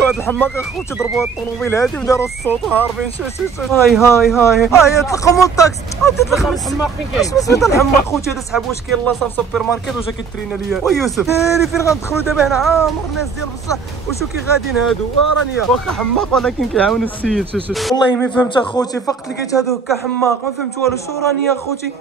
شو هاد الحماق أخوتي ضربوا الطوموبيل هادي وداروا الصوت هاربين شو شو شو هاي هاي هاي. هاي تلقى مول تاكس تلقى الحماق فين كاين؟ اش مسميت الحماق خوتي هذا سحب. واش كاين؟ la salle في سوبر ماركت وجا كيترينا ليا. ويوسف هاني فين غندخلوا دابا هنا. عامر الناس ديال بصح. وشو كي غاديين هادو؟ راني واخا حماق ولكن كيعاون السيد. شو شو والله ما فهمت أخوتي. فقط لقيت هادو هكا حماق. ما فهمت والو. شو راني يا أخوتي؟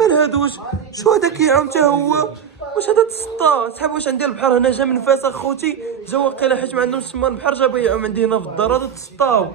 من هادو؟ واش شو هذا كيعاون حتى هو؟ واش هذا تسطا صحاب واش عندي البحر هنا جا من فاس اخوتي؟ جا واقيلا حيت ما عندهمش تما البحر جا بيعهم عندي هنا في الدار هذا تسطاو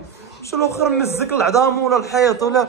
شو الآخر مزك العظام ولا الحيط ولا؟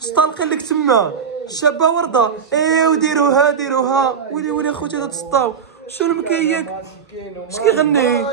سطالقين لك تما. شابة وردة. إيه وديروها ديروها. ويلي ويلي اخوتي هذا تسطاو شو المكيك اش كيغني؟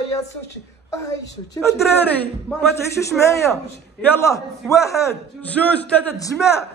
الدراري ما تعيشوش معايا. يلا واحد جوج ثلاثة تجمع.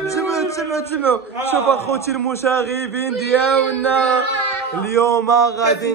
تجمعوا تجمعوا تجمعوا شوف أخوتي المشاغبين ديالنا. اليوم غادي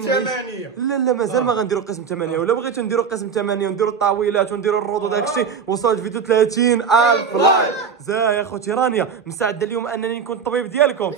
لا لا مازال ما غنديروا قسم 8 ولا بغيتو نديروا قسم 8 ونديروا الطاويلات ونديروا الردود داكشي وصل الفيديو 30000 like. زاي أخوتي رانيا مستعدة اليوم أنني نكون الطبيب ديالكم.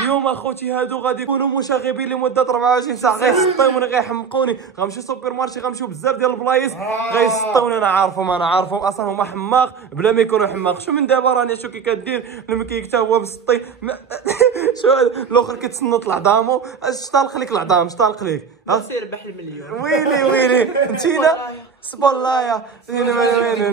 اليوم أخوتي هادو غادي يكونوا مشاغبين لمدة 24 ساعة. غيسطيوني غيحمقوني. غنمشي supermarché غنمشيو بزاف ديال البلايص. غيسطوني أنا عارفهم أنا عارفهم. أصلا هما حماق بلا ما يكونوا حماق. شو من دابا راني شو كي كدير؟ المكيك حتى هو مسطي شو؟ الآخر كيتصنط العظامو اش طالق لك العظام اش طالق لك؟ ها؟ سير ربح المليون. ويلي ويلي. انتينا سبولايا وين وين وين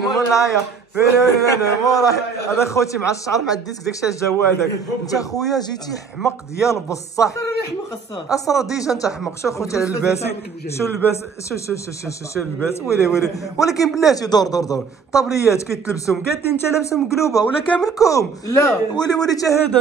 مولايا وين وين موراي هذا خوتي مع الشعر مع الديسك داكشي الجو هذاك. انت خويا جيتي حمق ديال بصح. يحمق الصاد أصلا ديجا انت حمق. شو خوتي على لباسي شو اللباس شو شو شو شو شو, شو اللباس ويلي ويلي. ولكن بلاتي دور دور دور. طابليات كيتلبسهم. قالت انت لابسه مقلوبه ولا كاملكم؟ لا. ويلي ويلي حتى هذا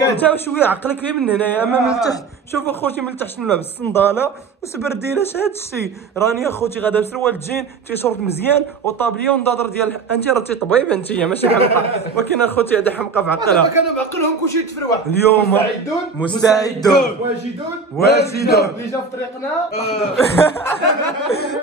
انت انت شوية عقلك غير من هنايا أما من التحت شوف اخوتي من التحت شنو لابس صنداله وسبرديلة هاد الشيء راني اخوتي غادا بسروال jean t-shirt مزيان. وطابلية ونضادر ديال أنت راه طبيب أنت ماشي حمقى. ولكن أخوتي هذه حمقى في عقلها. كانوا بعقلهم كلشي تفروح اليوم مستعدون؟ مستعدون. واجدون؟ واجدون. اللي جا في طريقنا؟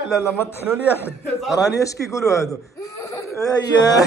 لا لا ما طحنوا لي أحد. راني اش كيقولوا هادو؟ اييه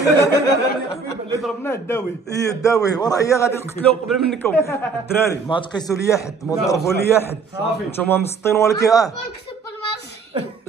اللي ضربناه الداوي. إيه الداوي. وراه هي غادي نقتلو قبل منكم. الدراري ما تقيسوا لي أحد ما تضربوا لي أحد. نتوما مسطين ولكن آه.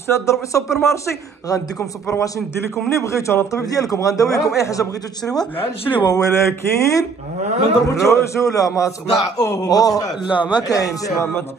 شنو تضرب supermarché غنديكم supermarché ندير لكم اللي بغيتو أنا الطبيب ديالكم غنداوي لكم أي حاجة بغيتو تشريوها شريوها. ولكن ما نضربوش الرجولة ما أوه، تخافش. لا ما كاينش ما- ما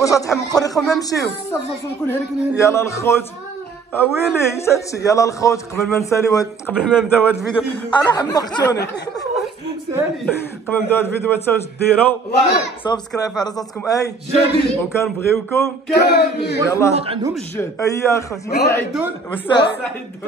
واش غتحمقوني قبل ما نمشيو؟ يلا الخوت. آه ويلي هادشي يلا الخوت قبل ما نسالي وهاد- قبل ما نبداو هاد الفيديو. أنا حمقتوني. قبل ما نبداو الفيديو ما تنساوش ديروا subscribe على راساتكم أي. جديد وكنبغيوكم كامل. يلا. عندهم الجد. أي اخوتي مستعدون مستعد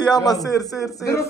يلا سير سير سير سير.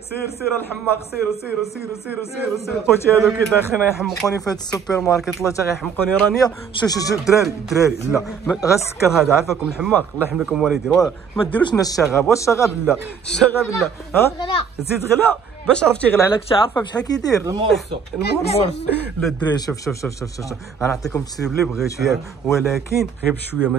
سير سير الحماق. سيروا سيروا سيروا سيروا سيروا سيروا. خوتي هادو كي داخلين يحمقوني في هاد السوبر ماركت الله تا غيحمقوني رانيا شو شو شو الدراري الدراري لا. ما- غنسكر هذا عافاكم الحماق. الله يرحم لكم والدين ولا- ما ديروش لنا الشغب واش الشغب لا. الشغب لا. ها؟ زيد غلا باش عرفتي غلا عليك عارفة بشحال كيدير. المورسو المورس لا الدراري شوف شوف شوف شوف شوف شوف. غنعطيكم التسريب اللي بغيتو ياك ولكن غير بشويه ما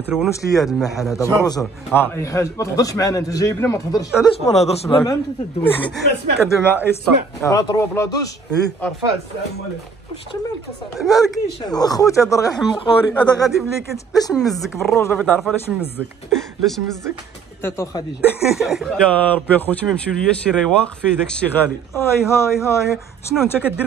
ترونوش ليا هذا المحل هذا بالرجل آه. أي حاجة. ما تهضرش معنا أنت جايبنا ما تهضرش. علاش ما نهضرش معاك؟ أنت تدوي. اسمع كندوي مع ايستا بلا آه. تروى بلا دوش. إيه. أرفع السلام عليكم. واش أنت مالك؟ اصاحبي مالك أخوتي هذا راه يحمقوني هذا غادي بليك لاش ممزك بالروج؟ بغيت نعرف علاش ممزك لاش ممزك تيتو خديجة. يا ربي أخوتي ما يمشيو ليا شي رواق فيه داكشي غالي. هاي هاي هاي. شنو أنت كدير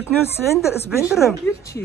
72 در 70 درهم؟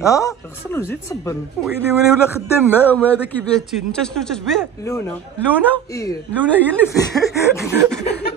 آه غسل وزيد صبر. ويلي ويلي ولا خدام معاهم هذا كيبيع التيد أنت شنو تتبيع لونا. لونا؟ إيه. لونا هي اللي فيه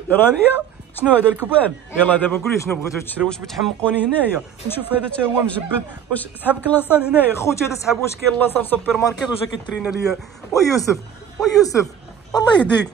رانيا؟ شنو هذا الكبان يلا دابا قولي شنو بغيتو تشري؟ واش بتحمقوني هنايا؟ نشوف هذا حتى هو مجبد. واش صحابك لاصان هنايا. خوتي هذا صحاب واش كاين لاصان في سوبر ماركت؟ واش كيترينا ليا؟ ويوسف ويوسف الله يهديك.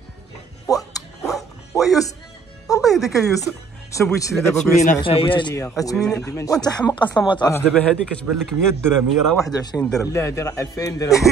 ويوسف الله يهديك يا يوسف. شنو بغيت تشري دابا يا تشري؟ ما وأنت. حمق أصلا ما تعرف. دابا هذه كتبان لك 100 درهم هي راه 21 درهم. لا دير 2000 درهم.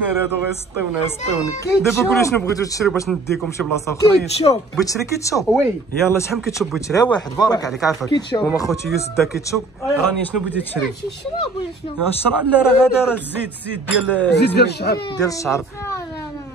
ناري هادو غيسطيونا يسطيوني دابا قولي شنو بغيتو تشري باش نديكم شي بلاصة أخرى؟ كيتشوب. بغيت تشري ketchup. oui. يلا شحال من كيتشوب بغيت تشري واحد. بارك عليك عافاك. ماما خوتي يوسف دا كيتشوب. راني شنو بغيتي تشري؟ شي شراب ولا شنو؟ الشرع لا راه هذا راه الزيت زيت ديال زيت ديال الشعر. ديال الشعر.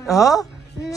ها؟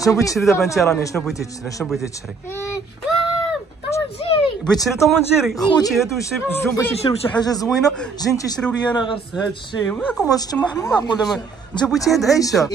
شنو بغيتي تشري دابا انت راني شنو بغيتي تشري شنو بغيتي تشري بغيت تشري طوم جيري خوتي هادو شي جون باش يشريو شي حاجة زوينه جايين تيشريو لي أنا غير هاد الشيء مالكم واش أنتم حماق ولا ما انت بغيتي هاد عيشه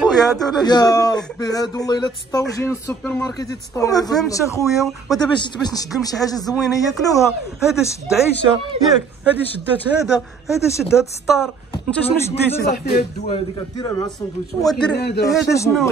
خويا هادو يا ربي هادو والله الا تسطاو جايين السوبر ماركت يتسطاو ما فهمتش اخويا ودابا جيت باش نشد لهم شي حاجة زوينه ياكلوها هذا شد عيشه ياك هذه شدات هذا هذا شد هاد السطار انت شنو شديتي صاحبي؟ الدواء هذيك ديرها مع الساندويتش ودير هذا شنو؟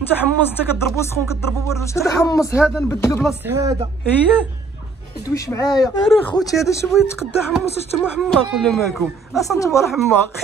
انت حمص انت كضربو سخون كضربو بارد هذا حمص هذا نبدلو بلاصة هذا. إيه دويش معايا. راه خوتي هذا شو بغيت تقدى حمص واش نتوما حماق ولا مالكم أصلا نتوما راه حماق.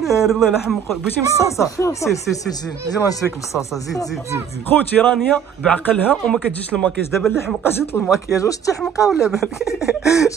نار الله لا حمق بغيتي مصاصة. سير سير سير سير. يلا نشريك مصاصة. زيد زيد زيد زيد. خوتي رانيا بعقلها وما كتجيش الماكياج دابا اللي حمقه جات الماكياج واش انت حمقه ولا بالك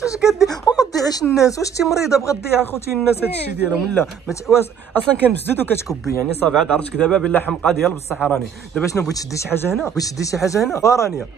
واش كدير وما تضيعش الناس. واش انت مريضة بغا تضيع اخوتي الناس هذا الشيء ديالهم؟ لا. ما أصلا كان مسدود وكتكبي يعني صافي عاد عرفتك دابا بلا حمقه ديال بصح راني دابا شنو بغيت تشدي شي حاجة هنا؟ بغيت تشدي شي حاجة هنا؟ رانيا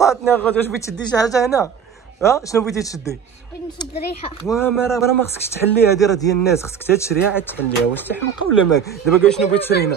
وسطاتني اخوتي واش بغيت تشدي شي حاجة هنا؟ ها؟ شنو بغيتي تشدي؟ نشد ريحة. وما راه راه ما خصكش تحليها هادي راه ديال الناس خصك تشريها عاد تحليها. واش انت حمقى ولا مالك دابا كاع شنو بغيت تشري هنا؟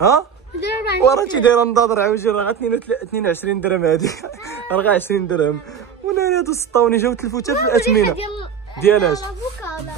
ها؟ الدرهم ورا انت دايرة نضاضر عاوجي راه غا 22 درهم هادي. راه غا 20 درهم. وأنا هادو سطاوني جاو تلفوتا في الأثمنة. ديال اش؟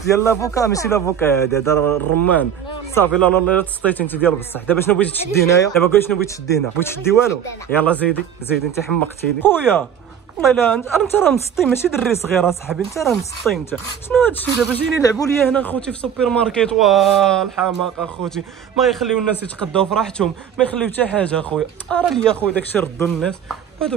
ديال l'avocat ماشي l'avocat هذا هذا الرمان. صافي لا لا لا تسطيتي انت ديال بصح. دابا شنو بغيتي تشدي هنايا؟ دابا قول شنو بغيتي تشدي هنا. بغيتي تشدي والو؟ يلا زيدي زيدي انت حمقتيني. خويا. والله لا انت انت راه مسطي ماشي دري صغير اصاحبي انت راه مسطي انت. شنو هذا الشيء دابا جايين يلعبوا ليا هنا اخوتي في سوبر ماركت. واه الحماق اخوتي ما يخليو الناس يتقداو في راحتهم ما يخليو حتى حاجة اخويا راه ليا اخويا داكشي ردوا الناس. هادو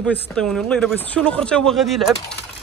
بيسطيوني والله إلا بيسط شو الأخر تا هو غادي يلعب؟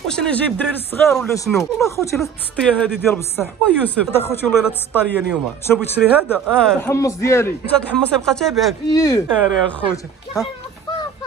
واش أنا جايب دراري الصغار ولا شنو؟ والله خوتي لا التسطيه هذه ديال بصح. وا يوسف. هذا خوتي والله لا تسطى ليا اليوم. شنو بغيت تشري هذا؟ آه. الحمص ديالي. أنت الحمص يبقى تابعك. إيه. ناري يا خوتي ها؟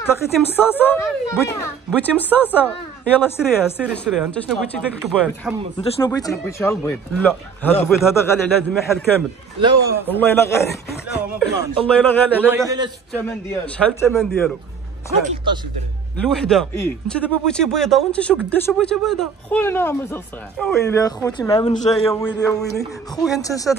تلاقيتي مصاصة؟ بغيتي بغيتي مصاصة؟ يلا شريها سيري شريها. أنت شنو بغيتي؟ داك الكبار. تحمص أنت شنو بغيتي؟ بغيت شي البيض لا. هذا البيض هذا غالي على هذا المحل كامل. لا والله إلا غالي. لا ما بلانش والله إلا غالي على والله إلا شفت الثمن ديالو. شحال الثمن ديالو؟ 13 درهم الوحده إيه. أنت دابا بغيتي بيضة وأنت شو قداش بغيتي بيضة؟ خويا أنا مازال صغير. ويلي أخوتي مع من جاي يا ويلي ويلي. خويا أنت هاد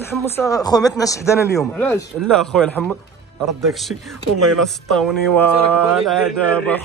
الحمص. خويا ما تنعش حدانا اليوم. علاش؟ لا خويا الحمص. رد داك الشيء. والله إلا سطاوني والعذاب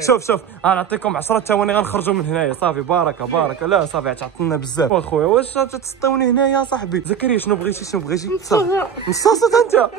شوف شوف. أنا نعطيكم 10 ثواني غنخرجوا من هنايا. صافي باركه باركه لا صافي تعطلنا بزاف. واخويا واش تسطوني هنايا صاحبي؟ زكريا شنو بغيتي شنو بغيتي؟ صافي. مصاصات أنت.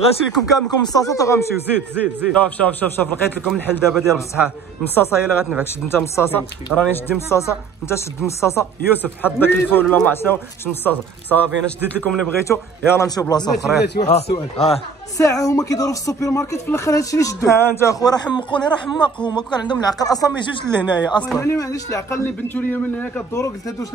غنشري لكم كاملكم مصاصات وغنمشيو زيد زيد زيد. شوف شوف شوف شوف لقيت لكم الحل دابا ديال بصحه مصاصة هي اللي غتنفعك شد أنت مصاصة؟ راني شدي مصاصة. أنت شد مصاصة؟ يوسف حط داك الفول ولا ما عرفت شنو. شد مصاصة. صافي أنا شديت لكم اللي بغيتو. يلا نمشيو بلاصة أخرى. واحد آه. السؤال. آه. ساعه هما كيداروا في السوبر ماركت في الآخر هادشي اللي شدوا ها انت اخويا راه حمقوني راه حماق هما كان عندهم العقل أصلا ما يجيوش لهنايا أصلا يعني ما عنديش العقل اللي بنتو ليا من هنا كدوروا قلت هادو واش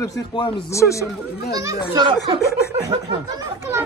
لابسين قوام الزوينين لا لا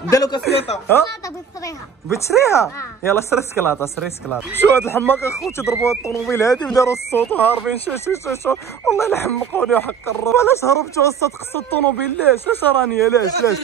دالو كاسيوطه ها بالطريقة بتشريها يلا شري سكلاطه شري سكلاطه شو هاد الحماق اخوتي ضربوا الطوموبيل هادي وداروا الصوت وهاربين شو شو شو شو والله لا حمقوني وحق الرب علاش هربتوا أصلا تقصوا الطوموبيل لاش لاش راني لاش لاش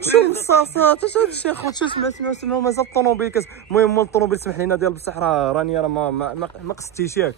شو مصاصات اش هاد الشيء اخوت شو سمعت سمعت سمعت مازال الطوموبيل كاس المهم مول الطوموبيل سمح لينا ديال بصح راه راني راه ما ما, ما, ما قصتيش ياك.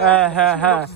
آه ها ها.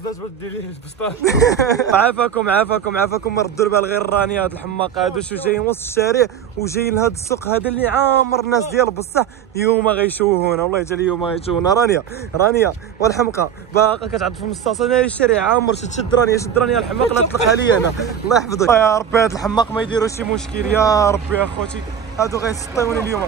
عافاكم عافاكم عافاكم. ردوا البال غير راني هاد الحماق هادو شو جايين وسط الشارع وجايين لهاد السوق. هذا اللي عامر الناس ديال بصح اليوم غيشوهونا والله حتى اليوم غيشوهونا رانيا رانيا والحمقى باقا كتعض في المصاصه أنا الشارع. عامر شد رانيا شد رانيا الحماق لا تطلقها لي أنا. الله يحفظك. يا ربي هاد الحماق ما يديروا شي مشكل. يا ربي يا خوتي هادو غيسطيوني اليوم.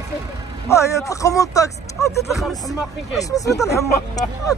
آه يا تلقاو من الطاكس آه تلقاو من الحماق اش سميتو الحماق. آه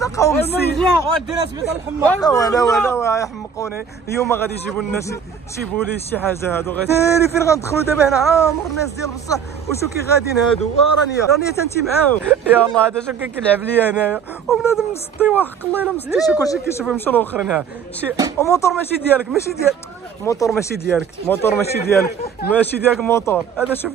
تلقاو من السي. ودينا سبيطار الحمار لا ولا ولا ولا يحمقوني. اليوم غادي يجيبوا الناس يجيبوا لي شي حاجة هادو. غير تيري فين غندخلوا دابا هنا؟ عامر الناس ديال بصح. وشو كي غاديين هادو؟ آه رانيا رانيا تنتي معاهم. يا الله هذا شو كيلعب لي هنايا وبنادم مسطي وحق الله الا مسطي. شو كلشي كيشوف يمشي الأخرين ها شي وموتور ماشي ديالك ماشي ديال موتور ماشي ديالك موتور ماشي ديالك ماشي ديالك موتور. هذا شوف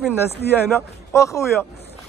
فين نعس ليا هنا. واخويا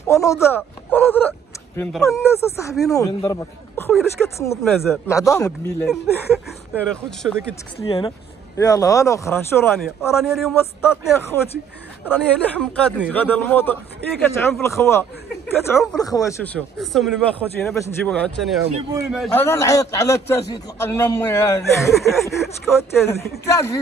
ونوضا ونوضا فين ضرب الناس أصاحبي نوض. فين ضربك؟ أخويا علاش كتصنت مازال؟ العظام ميلان يا اخوتي شو هذا كيتكس لي هنا. يلا ها الاخرى شو رانيا رانيا اليوم صطاتني أخوتي. رانيا اللي حمقاتني غدا الموطر هي كتعوم في الخوا. كتعوم في الخوا شوف شوف. خصهم الماء اخوتي هنا باش نجيبهم عاوتاني يعوموا أنا نعيط على التاسي تلقى لنا امي هذا شكون التازي تاسي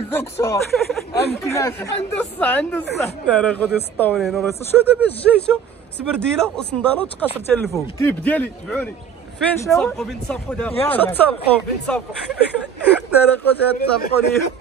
دكتور يمكن عنده الصح عنده الصح. لا لا خوتي سطاوني نورس شو دابا جاي شو سبرديله وصندالة وتقاصر حتى للفوق التيب ديالي تبعوني. فين شنو بين نتسابقوا دابا. شو تسابقوا نتسابقوا لا لا خوتي تسابقوا لي.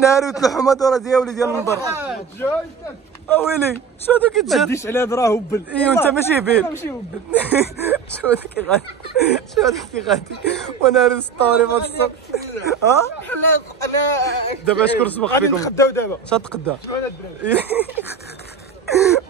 ناروت الحمى دورة ديالي ديال النظر. اويلي شو هذاك ما الجد؟ تديش عليها راه هبل. ايوا أنت ماشي بيل ماشي هبل. شو هذاك غادي؟ شو هذاك غادي؟ وأنا راه ستوري في السوق ها؟ دابا شكون سبق غادي فيكم نتخداو دابا. شاد تقدا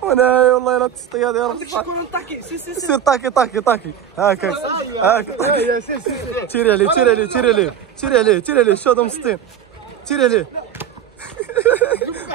وأنا والله الا تصطياد يا رب سير طاكي طاكي طاكي. هاكا. يا سي سي سي تيري عليه تيري عليه تيري عليه تيري عليه تيري عليه. شو هذا مسطين تيري عليه.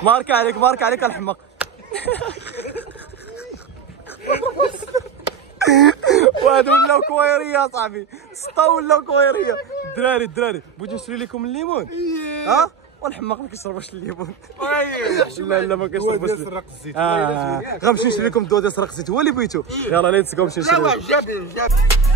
ماركة عليك ماركة عليك الحمق. وهذا ولاو كويرية صاحبي. سطا ولاو كويرية. الدراري الدراري بغيت نشري لكم الليمون. ها؟ والحماق ما كيشربوش الليمون لا لا ما كيشربوش. سرق الزيت. آه. غنمشي نشري لكم دودة سرق زيت هو اللي بغيتو. يلا let's go نمشي نشري لكم. Oh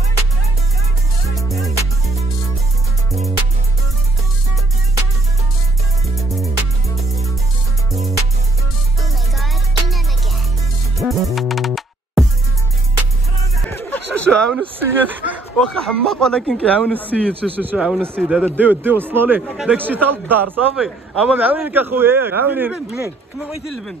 عاونوا السيد. واخا حماق ولكن كيعاونوا السيد. شو شو شو عاونوا السيد؟ هذا ديو ديو وصلوا ليه. داك الشيء حتى للدار صافي. هما معاونينك اخويا ياك معاونين منين كما بغيتي اللبن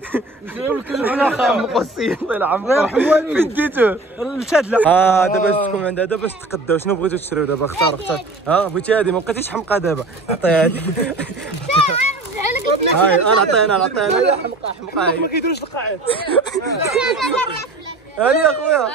أنا خامق السيد الله يلعن. فين ديتوه الشادله آه دابا جبتكم عندها. دابا باش تقداو؟ شنو بغيتو تشريو دابا؟ اختار اختار. آه بغيتي هذه؟ ما بقيتيش حمقى دابا. عطيها هذه. هاي أنا عطينا عطينا. حمقى حمقى. ما هاي كيديروش القاعات هاني يا خويا.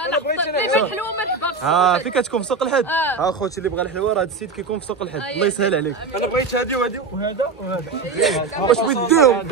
الحلوة مرحبا ها فين كتكون في سوق الحد. ها خوتي اللي بغى الحلوة راه هذا السيد كيكون في سوق الحد. الله يسهل عليك. أنا بغيت هذه وهذه وهذا وهذا. واش بيديهم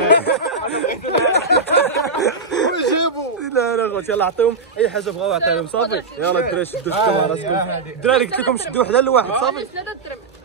لا لا خوتي يلا عطيهم. أي حاجة بغاو عطيهم صافي. يلا الدراري شدوا شدوا راسكم الدراري قلت لكم شدوا وحده لواحد صافي.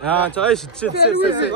ها انت غير شد شد سير سير. سير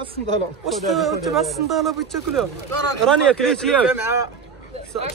واش انت مع الصنداله بغيت تاكلها. راني اكليت ياك.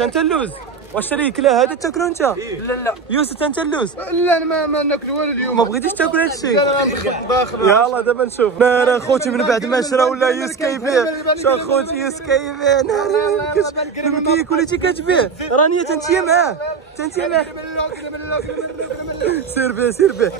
انت اللوز واش شري كلا هذا تاكلو انت لا لا يوسف انت اللوز لا ما ما ناكل والو اليوم ما بغيتيش تاكل هذا الشيء يلا دابا نشوف لا لا خوتي من بعد ما شرا ولا يوس كيبيع شو خوتي يوس كيبيع ناري المكيك وليتي كتبيع راني انت معاه انت معاه سير به سير به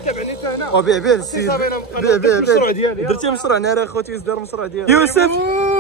وبيع بيع السيد بيع بيع بيع. درتي مشروع ناري اخوتي يوسف دار مشروع ديالي يوسف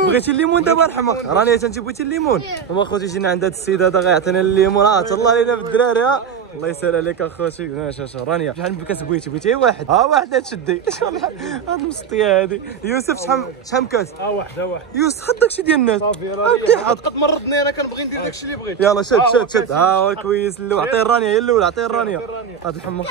بغيتي الليمون دابا الحمق راني انت بغيتي الليمون هما اخوتي جينا عند هذا السيد هذا غيعطينا الليمون ها تهلا علينا بالدراري الله يسهل عليك أخوتي. شوف رانيا. شحال من كاس بغيتي بغيتي واحد. ها واحد تشدي هاد المسطية هادي. يوسف شحال شحال من كاس ها واحد ها واحد. يوسف حط داكشي ديال الناس. صافي حط قد مرضني أنا كنبغي ندير داكشي اللي بغيت. يلا شد شد شد. ها هو كويس الأول عطيه الرانيا هي الأول عطيه الرانيا. هاد الحمق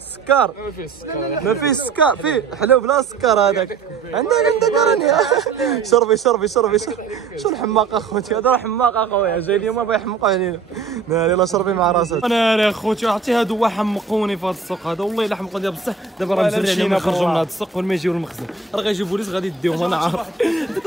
السكر ما فيه السكر ما فيه سكر. فيه حلو بلا سكر هذاك. عندك عندك رانيا شربي شربي شربي. شربي شو الحماق أخوتي. هذا راه حماق أخويا. جاي اليوم بغا يحمقوا علينا ناري لا شربي مع راسك. أنا يا أخوتي عرفتي هادو حمقوني في هذا السوق هذا. والله إلا حمقوني. بصح دابا راه مزري عليهم يخرجوا من هذا السوق ولا ما يجيو للمخزن راه غيجيبوا ليس غادي يديهم أنا عارف.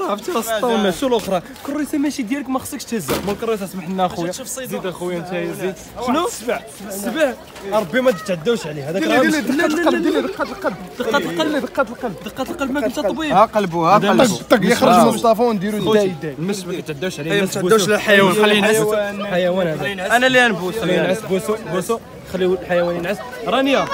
راه عرفتي راه سطونا شو الاخرى كريسه ماشي ديالك ما خصكش تهزها ما الكريسه سمح لنا اخويا زيد اخويا انت زيد شنو السبع السبع ربي ما تتعداوش عليه هذاك راه دير لي دقات القلب دير لي دقات القلب دقات القلب دقات القلب دقات القلب ما كنت طبيب ها قلبو ها قلبو طق يخرج من مصطفى ونديرو المش ما كتعداوش عليه ما تعداوش للحيوان خليه ينعس حيوان هذا أنا اللي نبوس خليه ينعس بوسو بوسو خليه الحيوان ينعس. رانيا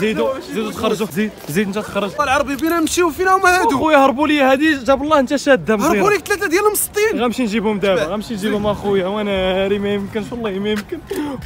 زيدوا زيدوا تخرجوا زيد زيد انت تخرج. العربي بينا نمشيو فينا هما هادو. خويا هربوا لي. هذه جاب الله انت شاده هربوا مزيان لك ثلاثة ديال المسطين غنمشي نجيبهم دابا غنمشي نجيبهم أخويا. وأنا هاري ما يمكنش والله ما يمكن.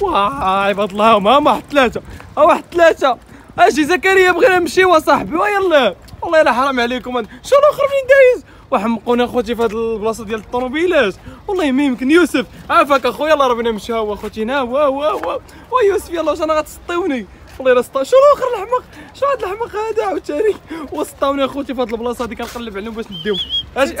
واه عباد الله ما واحد ثلاثة. واحد ثلاثة. أجي زكريا بغينا نمشيو اصاحبي ويلا. والله إلا حرام عليكم. شو الآخر فين دايز. وحمقونا أخوتي في هاد البلاصة ديال الطوموبيلات والله ما يمكن. يوسف عافاك أخويا. راه بغينا نمشيو هو أخوتي. هنا وا وا وا ويوسف يلا واش أنا غتسطيوني؟ والله إلا سطا شو الآخر الحمق شو هاد الحمق هذا؟ عاوتاني. وسطاوني أخوتي في هاد البلاصة. هادي كنقلب عليهم باش نديهم. أجي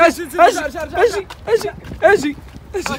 أجي أجي أجي أجي أجي. أجي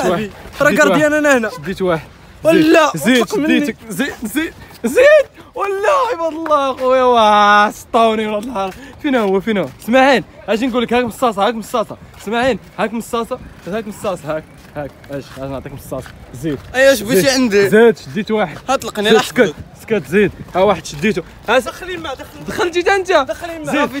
واحد. راه gardien واحد. أنا هنا. شديت واحد. ولا، زيد. شديتك زيد زيد زيد ولا عباد الله اخويا واه سطاوني ولاد الحرام فين هو فين هو اسمعين أجي نقول لك هاك مصاصة هاك مصاصة. اسمعين هاك مصاصة هاك مصاصة هاك. هاك. اش أنا نعطيك مصاص زيد. إيش؟ بغيتي عندي؟ زيد شديت واحد. اطلقني زيد راه سكت. سكت زيد. ها واحد شديته. ها دخلي الماء دخل دخل جيت انت دخلي الماء زيد. في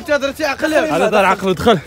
تهضرتي عقل. على دار عقل دخل.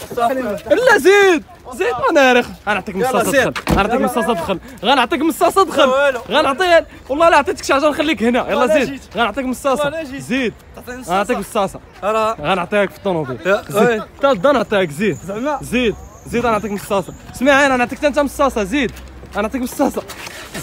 لا زيد. زيد أنا رخ. غنعطيك مصاصة. دخل. غنعطيك مصاصة دخل. غنعطيك مصاصة دخل. غنعطيها والله لا عطيتك شي حاجة نخليك هنا. يلا زيد. غنعطيك مصاصة. زيد. غنعطيك مصاصة. راه غنعطيك في الطوموبيل زيد. تا نعطيك زيد. زعما. زيد. زيد أنا نعطيك مصاصة. اسمع أنا نعطيك أنت مصاصة زيد. أنا نعطيك مصاصة.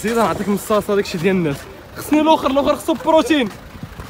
زيد أنا نعطيك مصاصة داكشي ديال الناس. خصني الأخر الأخر خصو بروتين.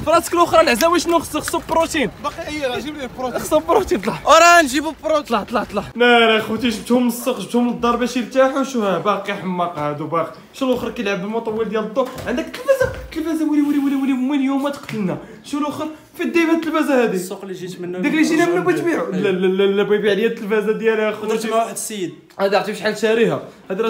فراسك الأخرى العزاوي شنو خصو؟ خصو بروتين. باقي أي راه جيب لي البروتين خصو بروتين طلع. وراه نجيبو بروتين. طلع طلع طلع. لا خوتي جبتهم من السوق جبتهم للدار باش يرتاحوا. شو ها باقي حماق هادو باقي. شو الأخر كيلعب بالمطول ديال الضو عندك التلفازه التلفازه ولي ولي ولي ولي من يوم ما تقتلنا. شو الأخر؟ فين دايما التلفازة هذه السوق اللي جيت منه. داك اللي جينا منه بغيت تبيعو. لا لا لا لا بغا يبيع لي التلفازة ديالها درت خوتي. مع واحد السيد. هذا عرفتي بشحال شاريها. هذا راه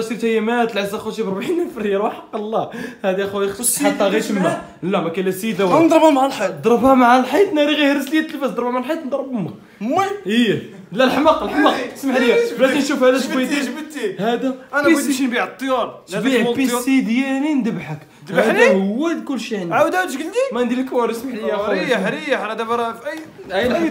شريتها هي مات العزة خوتي ب 40000 ريال وحق الله. هذه أخويا خصك تحطها غير تما. لا ما كاين لا سيدة ولا غنضربها مع الحيط. ضربها مع الحيط ناري غير هرس لي التلفاز ضربها مع الحيط نضرب أمك مي إيه. لا الحماق الحماق. اسمح لي بلاتي نشوف هذا بغيتي جبتي هذا أنا. بغيت نمشي نبيع الطيور. تبيع PC ديالي ندبحك؟ هذا هو كل شيء عندي عاود اش قلتي؟ ما ندير لك والو اسمح لي ريح ريح أنا دابا راه في اي أي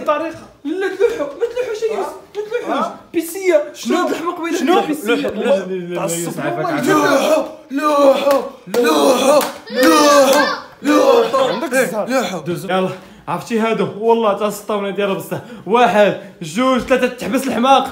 طريقة؟ لا تلوحوا ما تلوحوش يا يوسف ما تلوحوش. PC شنو؟ هاد الحماق بين شنو؟ لوحوا، لا لا لا لا تعصب. يوسف عافاك عافاك. لوحو لوحو لوحو لوحو لوحو. عندك الزهر. لوحو دوز يلا عرفتي هادو؟ والله تا السطاونه ديالها بصح واحد جوج ثلاثة تحبس الحماق.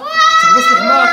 تحبس الحماق.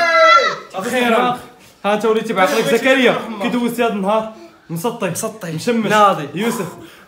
أخيرا ها انت وليتي بعقلك زكريا. كي دوزتي هذا النهار. مسطي مسطي. مشمش ناضي. يوسف.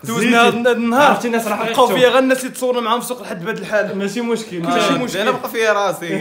هذا النهار عرفتي الناس راح بقاو فيا غير الناس يتصوروا معاهم في السوق لحد بهذا الحال. ماشي مشكل. ماشي ماشي مشكل. أنا بقى فيا راسي.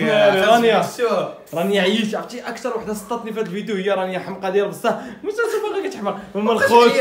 رانيا. شوف راني عييت عرفتي أكثر وحدة سطاتني في هذا الفيديو هي رانيا حمقى ديال بصح. مش نشوفها غير كتحمق هما الخوت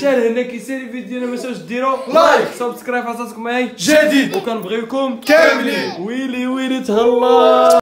شال هنا كيسالي فيديونا ما تنساوش ديروا like. subscribe عطاتكم معايا. جديد. وكنبغيكم كاملين. ويلي ويلي تهلا